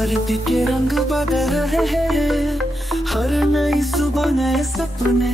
धरती के रंग बदल रहे हैं। हर नई सुबह नए सपने।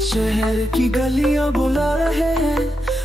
शहर की गलियाँ बुला रहे हैं।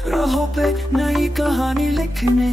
राहों पे नई कहानी लिखने।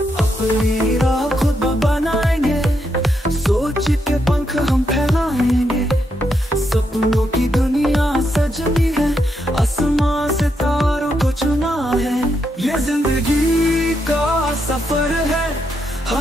अपनी राह खुद बनाएँगे। सोच के पंख हम फैलाएँगे। सपनों की दुनिया सजनी है। आसमां से तारों को चुना है। ये ज़िंदगी का सफ़र है।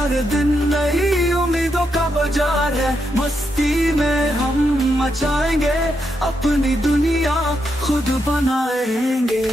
हर दिन नई उम्मीदों का बाज़ार है। मस्ती में हम मचाएँगे, अपनी दुनिया खुद बनाएँगे।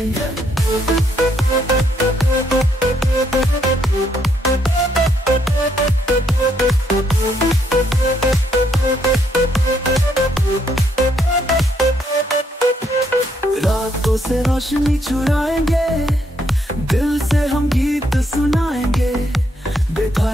रातों से रोशनी चुराएँगे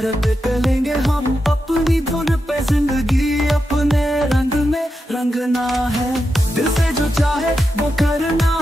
बेधड़क चलेंगे हम अपनी धुन पे ज़िंदगी अपने रंग में रंगना है। दिल से जो चाहे वो करना,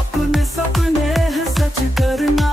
अपने सपने है सच करना।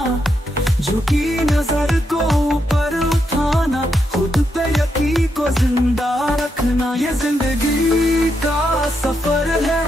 झुकी नज़र को ऊपर उठाना, खुद पे यकीन को ज़िंदा रखना। ये ज़िंदगी का सफ़र है,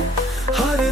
हर